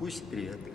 Пусть приятно.